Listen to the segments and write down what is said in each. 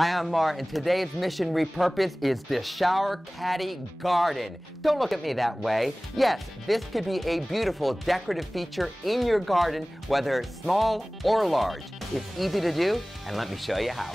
Hi, I'm Mar, and today's mission repurpose is the Shower Caddy Garden. Don't look at me that way. Yes, this could be a beautiful decorative feature in your garden, whether small or large. It's easy to do, and let me show you how.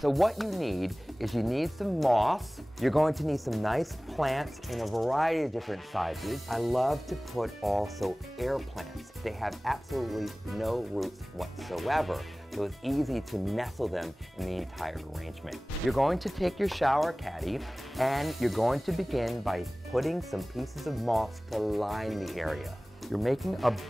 So what you need is you need some moss. You're going to need some nice plants in a variety of different sizes. I love to put also air plants. They have absolutely no roots whatsoever, so it's easy to nestle them in the entire arrangement. You're going to take your shower caddy and you're going to begin by putting some pieces of moss to line the area. You're making a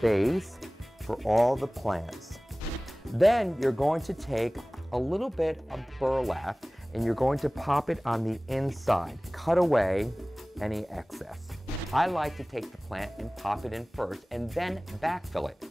base for all the plants. Then you're going to take a little bit of burlap and you're going to pop it on the inside. Cut away any excess. I like to take the plant and pop it in first and then backfill it.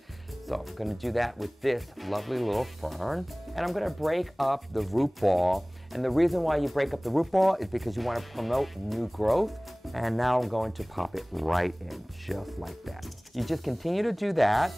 So I'm gonna do that with this lovely little fern and I'm gonna break up the root ball and the reason why you break up the root ball is because you want to promote new growth and now I'm going to pop it right in just like that. You just continue to do that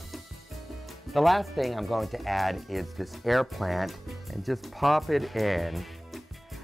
the last thing I'm going to add is this air plant and just pop it in.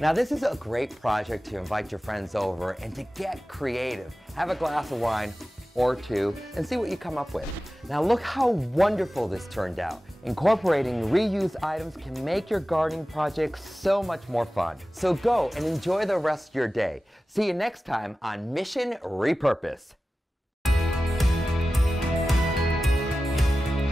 Now this is a great project to invite your friends over and to get creative. Have a glass of wine or two and see what you come up with. Now look how wonderful this turned out. Incorporating reused items can make your gardening project so much more fun. So go and enjoy the rest of your day. See you next time on Mission Repurpose.